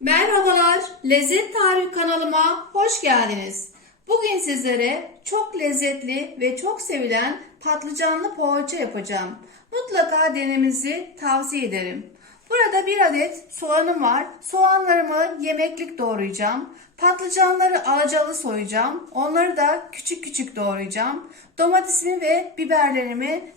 Merhabalar, Lezzet Tarifi kanalıma hoş geldiniz. Bugün sizlere çok lezzetli ve çok sevilen patlıcanlı poğaça yapacağım. Mutlaka denemenizi tavsiye ederim. Burada bir adet soğanım var. Soğanlarımı yemeklik doğrayacağım. Patlıcanları alacalı soyacağım. Onları da küçük küçük doğrayacağım. Domatesimi ve biberlerimi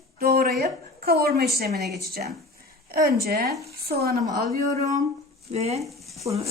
doğrayıp kavurma işlemine geçeceğim. Önce soğanımı alıyorum ve bunu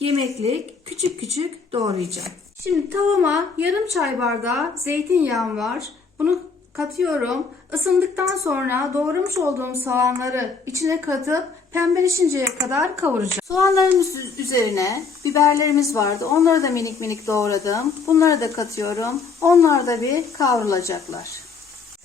yemeklik küçük küçük doğrayacağım. Şimdi tavama yarım çay bardağı zeytinyağım var. Bunu katıyorum. Isındıktan sonra doğramış olduğum soğanları içine katıp pembeleşinceye kadar kavuracağım. Soğanların üzerine biberlerimiz vardı. Onları da minik minik doğradım. Bunları da katıyorum. Onlar da bir kavrulacaklar.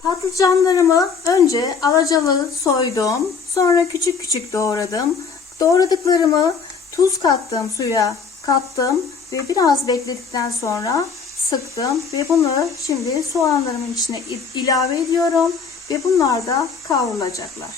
Patlıcanlarımı önce alacalı soydum. Sonra küçük küçük doğradım. Doğradıklarımı tuz kattım suya kattım ve biraz bekledikten sonra sıktım ve bunu şimdi soğanlarımın içine ilave ediyorum ve bunlar da kavrulacaklar.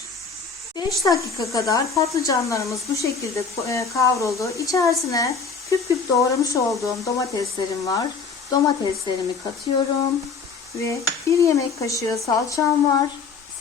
5 dakika kadar patlıcanlarımız bu şekilde e, kavruldu. İçerisine küp küp doğramış olduğum domateslerim var. Domateslerimi katıyorum ve bir yemek kaşığı salçam var.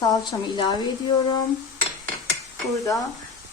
Salçamı ilave ediyorum. Burada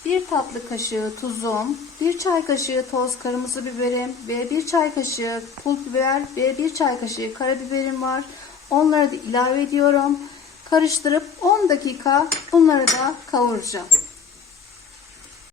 bir tatlı kaşığı tuzum, bir çay kaşığı toz kırmızı biberim ve bir çay kaşığı pul biber ve bir çay kaşığı karabiberim var. Onları da ilave ediyorum. Karıştırıp 10 dakika bunları da kavuracağım.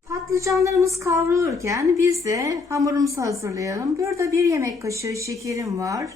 Patlıcanlarımız kavrulurken biz de hamurumuzu hazırlayalım. Burada bir yemek kaşığı şekerim var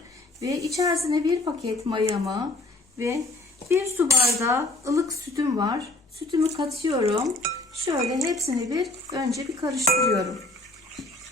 ve içerisine bir paket mayamı ve bir su bardağı ılık sütüm var. Sütümü katıyorum. Şöyle hepsini bir önce bir karıştırıyorum.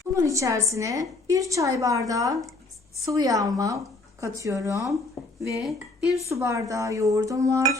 Bunun içerisine bir çay bardağı sıvı yağımı katıyorum ve bir su bardağı yoğurdum var.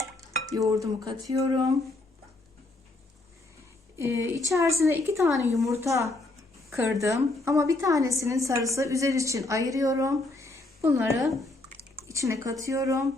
Yoğurdumu katıyorum. Ee, içerisine iki tane yumurta kırdım ama bir tanesinin sarısı üzeri için ayırıyorum. Bunları içine katıyorum.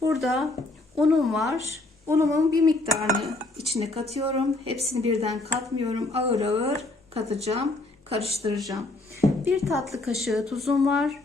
Burada unum var. Unumun bir miktarını içine katıyorum. Hepsini birden katmıyorum. Ağır ağır katacağım. Karıştıracağım. Bir tatlı kaşığı tuzum var.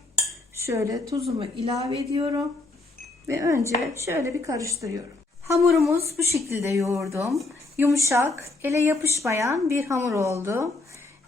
Şöyle tuzumu ilave ediyorum. Ve önce şöyle bir karıştırıyorum. Hamurumuz bu şekilde yoğurdum. Yumuşak, ele yapışmayan bir hamur oldu.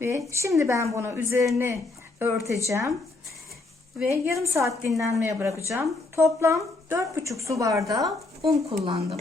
Ve şimdi ben bunu üzerine örteceğim. Ve yarım saat dinlenmeye bırakacağım. Toplam 4,5 su bardağı un kullandım.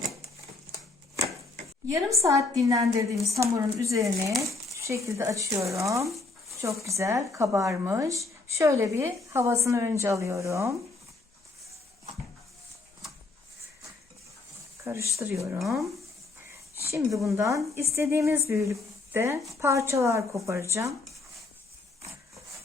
Yarım saat dinlendirdiğimiz hamurun üzerine şu şekilde açıyorum. Çok güzel kabarmış. Şöyle bir havasını önce alıyorum. Karıştırıyorum. Şimdi bundan istediğimiz büyüklükte parçalar koparacağım.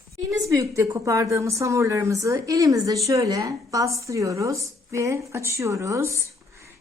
İstediğimiz büyüklükte kopardığımız hamurlarımızı elimizde şöyle bastırıyoruz ve açıyoruz.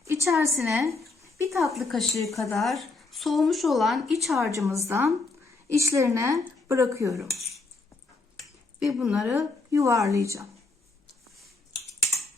İçerisine bir tatlı kaşığı kadar soğumuş olan iç harcımızdan içlerine bırakıyorum. Ve bunları yuvarlayacağım.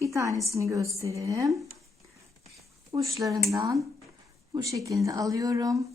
Bir tanesini göstereyim. Uçlarından bu şekilde alıyorum.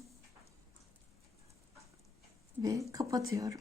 Ve kapatıyorum.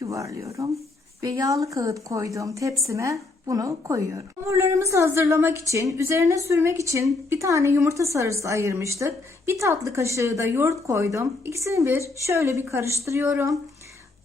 Yuvarlıyorum. Ve yağlı kağıt koyduğum tepsime bunu koyuyorum. Hamurlarımızı hazırlamak için, üzerine sürmek için bir tane yumurta sarısı ayırmıştık. Bir tatlı kaşığı da yoğurt koydum. İkisini bir şöyle bir karıştırıyorum.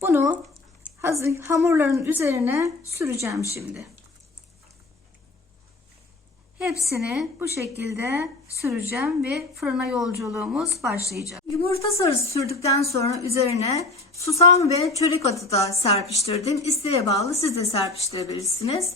Bunu hazır, hamurların üzerine süreceğim şimdi. Hepsini bu şekilde süreceğim ve fırına yolculuğumuz başlayacak. Yumurta sarısı sürdükten sonra üzerine susam ve çörek otu da serpiştirdim. İsteğe bağlı siz de serpiştirebilirsiniz.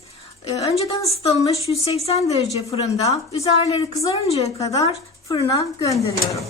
Ee, önceden ısıtılmış 180 derece fırında üzerleri kızarıncaya kadar fırına gönderiyorum.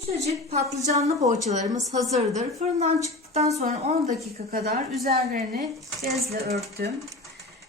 Yumuşacık patlıcanlı poğaçalarımız hazırdır. Fırından çıktıktan sonra 10 dakika kadar üzerlerini bezle örttüm.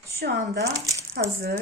Şu anda hazır.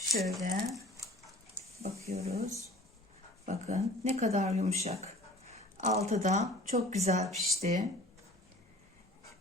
Şöyle bakıyoruz. Bakın ne kadar yumuşak. Altı da çok güzel pişti.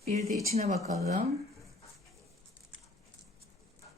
Bir de içine bakalım.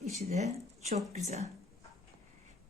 İçi de çok güzel.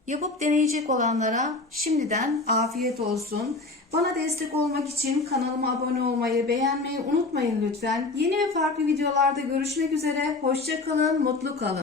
Yapıp deneyecek olanlara şimdiden afiyet olsun. Bana destek olmak için kanalıma abone olmayı, beğenmeyi unutmayın lütfen. Yeni ve farklı videolarda görüşmek üzere. Hoşça kalın, mutlu kalın.